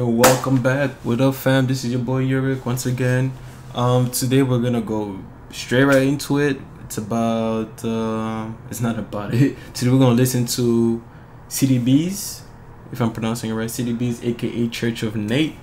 Yo, welcome back. What up, fam? This is your boy Yurik once again. Um, today we're gonna go straight right into it. It's about uh, it's not about it. Today we're gonna listen to Siddy Beez, if I'm pronouncing it right. Siddy Beez, aka Church of Nate.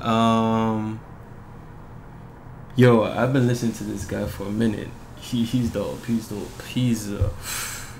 Um, yo, I've been listening to this guy for a minute. He he's dope. He's dope. He's uh,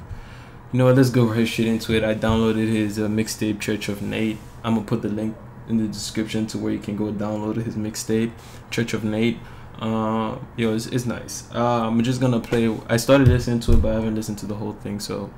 you know what? Let's go right straight into it. I downloaded his uh, mixtape Church of Nate. I'm gonna put the link in the description to where you can go download his mixtape Church of Nate. Uh, yo, it's, it's nice. Uh, I'm just gonna play. I started listening to it, but I haven't listened to the whole thing. So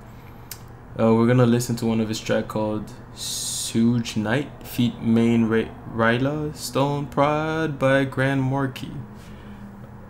uh, we're gonna listen to one of his track called Suge Knight, feat Main Ra- Ryla Stone Pride by Grand Marquis.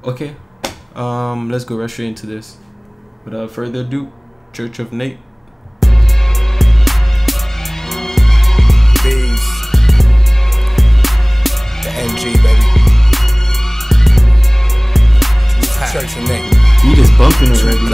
Okay, um, let's go right straight into this. Without further ado, Church of Nate. NG, baby. Church and Nate. Beat is bumping Two already.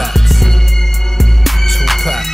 Tupac.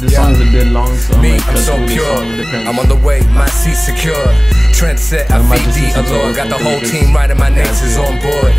This Yeah. song's a bit long, so I Me, might I'm so this pure. song. I'm on the way, my seat secure. Trend set, I I might feed the allure. Got the whole team riding my necks is on board.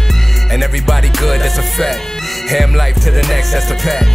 And everybody good, that's a fact. Ham life to the next, that's the pack.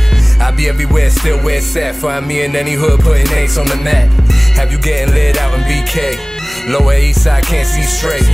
I be everywhere, still where it's at. Find me in any hood, putting ace on the map. Have you getting lit out in BK? Lower east side, can't see straight.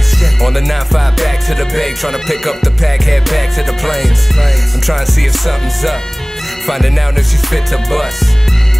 On the 9-5 back to the bay, trying to pick up the pack, head back to the plains. I'm trying to see if something's up. Finding out if she's fit to bust.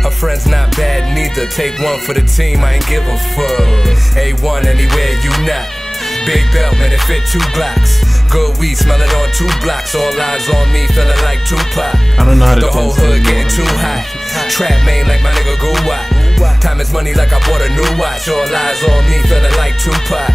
Her friend's not bad neither. Take one for the team, I ain't give a fuck. A1 anywhere you not. Big belt, man, it fit two blocks. Good weed, smell it on two blocks. All eyes on me, feeling like Tupac. I don't know how to The whole hood getting too hot. Trap main like my nigga Guwat. Time is money like I bought a new watch. All eyes on me, feeling like Tupac.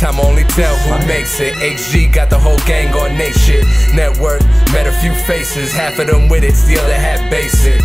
Time only tell who makes it. HG got the whole gang on they shit. Network, met a few faces. Half of them with it, the other half basic.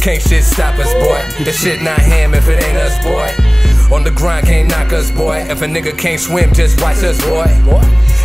Can't shit stop us, boy. The shit not ham if it ain't us, boy. On the grind, can't knock us, boy. If a nigga can't swim, just watch us, boy.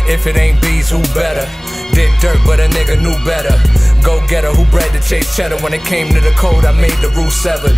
If it ain't bees, who better? Did dirt, but a nigga knew better. Go getter, who bred to chase cheddar. When it came to the code, I made the rule severed.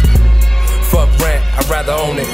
Fuck rent, I'd rather own it.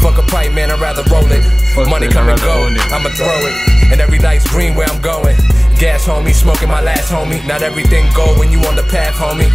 Fuck a pipe, man, I'd rather roll it. Fuck Money come and go. I'ma throw it. And every light's green where I'm going. Gas, homie, smoking my last homie. Not everything go when you on the path, homie.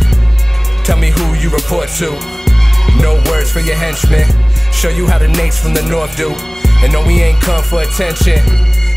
Tell me who you report to. No words for your henchmen. Show you how the Nates from the north do. And no, we ain't come for attention.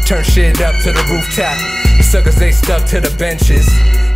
Turn shit up to the rooftop. Suckers, they stuck to the benches.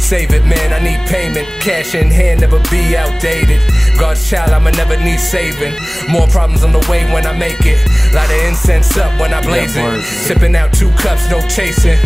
Save it, man, I need payment. Cash in hand, never be outdated. God's child, I'ma never need saving. More problems on the way when I make it. Light of incense up when I blaze it. Sipping out two cups, no chasing.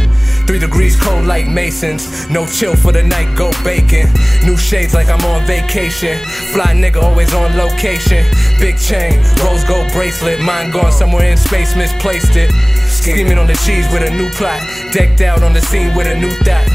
Three degrees cold like Masons. No chill for the night, go baking. New shades like I'm on vacation. Fly nigga always on location. Big chain, rose gold bracelet. Mine gone somewhere in space, misplaced it. Scheming on the cheese with a new plot. Decked out on the scene with a new thought.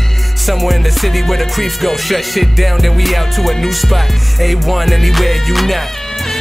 Somewhere in the city where the creeps go. Shut shit down, then we out to a new spot. A1 anywhere you not.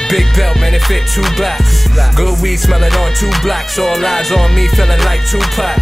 Big belt, man, it fit two blocks. Good weed smelling on two blocks. All eyes on me, feeling like Tupac.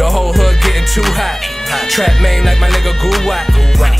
The whole hood getting too hot. Trap main like my nigga Guwat.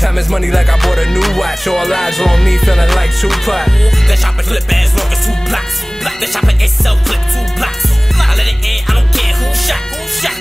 Time is money like I bought a new watch. All eyes on me, feeling like Tupac. The chopper flip as long as two blocks. The chopper itself flip two blocks. I let it in, I don't care who shot.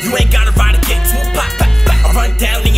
You ain't gotta ride to get two pop. I run down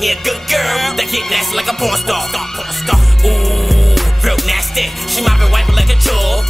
me a good girl that get nasty like a porn star. Porn star. Ooh, real nasty. She might be wiping like a chore.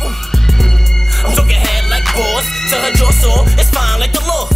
I'm talking head like boars. Till her jaw sore, it's fine like the law.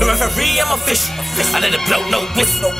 The referee, I'm official. I let it blow, no whistle.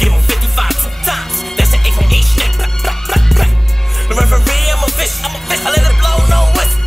Give him 55 two times. That's an A from each neck. The referee, I'm official. I let it blow, no whistle.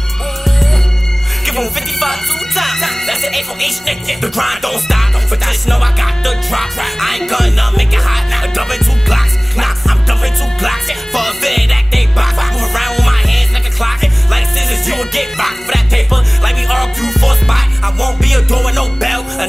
Give him 55 two times. That's an A from each neck. The grind don't stop.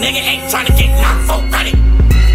Nigga ain't trying to get knocked for running.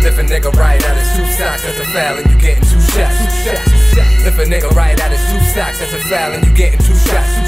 If a nigga right out his two socks, that's a foul and you getting two shots. Two shots. If a nigga right out his two socks, that's a foul and you getting two shots.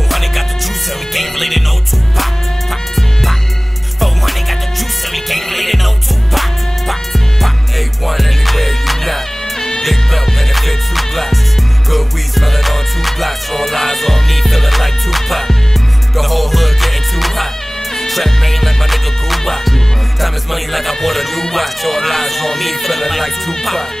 Me, feeling like Tupac.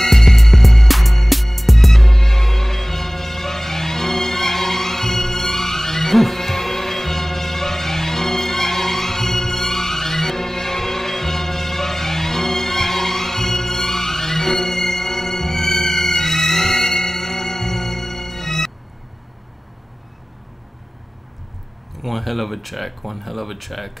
One hell of a track. One hell of a track.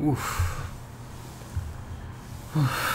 Oof.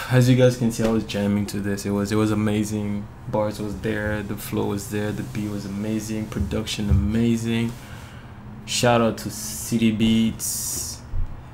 As you guys can see, I was jamming to this. It was it was amazing. Bars was there, the flow was there, the beat was amazing, production amazing. Shout out to City Beats.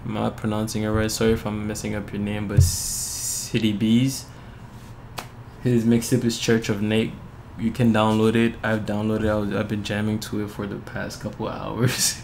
Am I pronouncing it right? Sorry if I'm messing up your name, but Siddy Beez. His mixtape is Church of Nate. You can download it. I've downloaded. it. I was, I've been jamming to it for the past couple hours.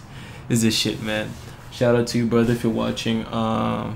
Is this shit, man? Shout out to you, brother, if you're watching. Um,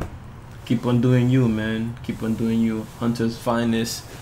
keep on doing you, man. Keep on doing you. Hunter's finest.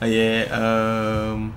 Uh, yeah. Um.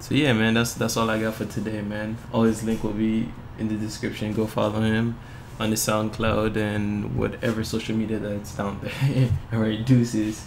So yeah, man. That's that's all I got for today, man. All his link will be in the description. Go follow him on the SoundCloud and whatever social media that's down there. Alright, deuces.